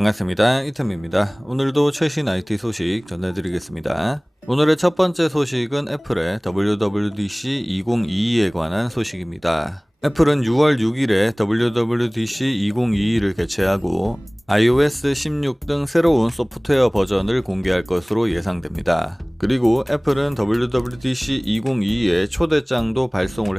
반갑습니다. 이템입니다. 오늘도 최신 IT 소식 전해드리겠습니다. 오늘의 첫 번째 소식은 애플의 WWDC 2022에 관한 소식입니다. 애플은 6월 6일에 WWDC 2022를 개최하고 iOS 16 등 새로운 소프트웨어 버전을 공개할 것으로 예상됩니다. 그리고 애플은 WWDC 2022의 초대장도 발송을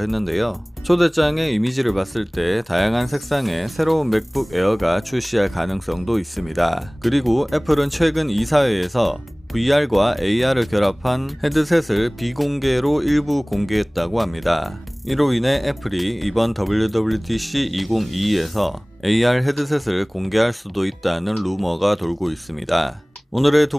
했는데요. 초대장의 이미지를 봤을 때 다양한 색상의 새로운 맥북 에어가 출시할 가능성도 있습니다. 그리고 애플은 최근 이사회에서 VR과 AR을 결합한 헤드셋을 비공개로 일부 공개했다고 합니다. 이로 인해 애플이 이번 WWDC 2022에서 AR 헤드셋을 공개할 수도 있다는 루머가 돌고 있습니다. 오늘의 두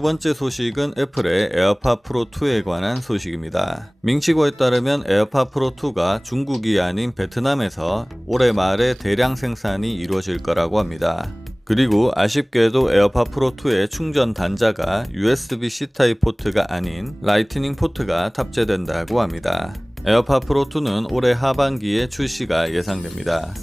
번째 소식은 애플의 에어팟 프로 2에 관한 소식입니다. 밍치고에 따르면 에어팟 프로 2가 중국이 아닌 베트남에서 올해 말에 대량 생산이 이루어질 거라고 합니다. 그리고 아쉽게도 에어팟 프로 2의 충전 단자가 USB-C 타입 포트가 아닌 라이트닝 포트가 탑재된다고 합니다. 에어팟 프로 2는 올해 하반기에 출시가 예상됩니다.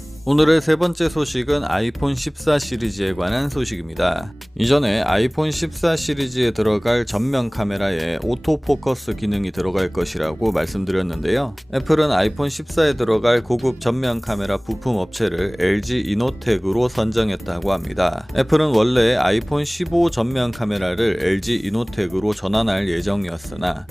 오늘의 세 번째 소식은 아이폰 14 시리즈에 관한 소식입니다. 이전에 아이폰 14 시리즈에 들어갈 전면 카메라에 오토포커스 기능이 들어갈 것이라고 말씀드렸는데요. 애플은 아이폰 14에 들어갈 고급 전면 카메라 부품 업체를 LG 이노텍으로 선정했다고 합니다. 애플은 원래 아이폰 15 전면 카메라를 LG 이노텍으로 전환할 예정이었으나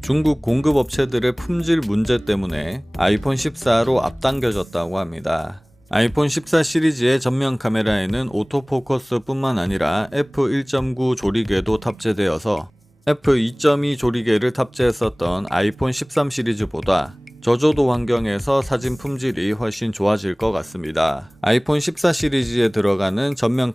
중국 공급 업체들의 품질 문제 때문에 아이폰 14로 앞당겨졌다고 합니다. 아이폰 14 시리즈의 전면 카메라에는 오토포커스 뿐만 아니라 f1.9 조리개도 탑재되어서 f2.2 조리개를 탑재했었던 아이폰 13 시리즈보다 저조도 환경에서 사진 품질이 훨씬 좋아질 것 같습니다. 아이폰 14 시리즈에 들어가는 전면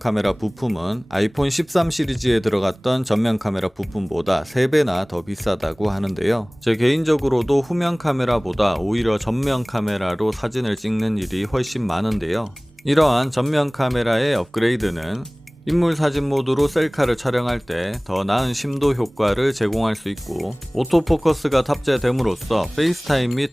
카메라 부품은 아이폰 13 시리즈에 들어갔던 전면 카메라 부품보다 3배나 더 비싸다고 하는데요. 제 개인적으로도 후면 카메라보다 오히려 전면 카메라로 사진을 찍는 일이 훨씬 많은데요. 이러한 전면 카메라의 업그레이드는 인물 사진 모드로 셀카를 촬영할 때 더 나은 심도 효과를 제공할 수 있고 오토포커스가 탑재됨으로써 페이스타임 및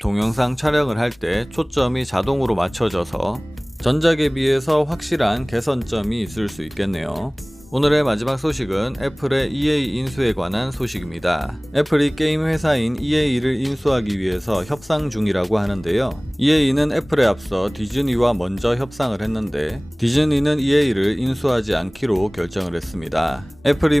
동영상 촬영을 할 때 초점이 자동으로 맞춰져서 전작에 비해서 확실한 개선점이 있을 수 있겠네요. 오늘의 마지막 소식은 애플의 EA 인수에 관한 소식입니다. 애플이 게임 회사인 EA를 인수하기 위해서 협상 중이라고 하는데요. EA는 애플에 앞서 디즈니와 먼저 협상을 했는데 디즈니는 EA를 인수하지 않기로 결정을 했습니다. 애플이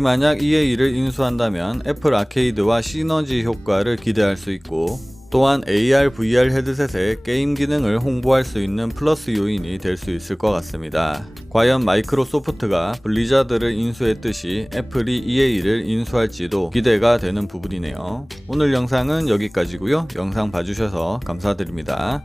만약 EA를 인수한다면 애플 아케이드와 시너지 효과를 기대할 수 있고 또한 AR, VR 헤드셋의 게임 기능을 홍보할 수 있는 플러스 요인이 될 수 있을 것 같습니다. 과연 마이크로소프트가 블리자드를 인수했듯이 애플이 EA를 인수할지도 기대가 되는 부분이네요. 오늘 영상은 여기까지고요. 영상 봐주셔서 감사드립니다.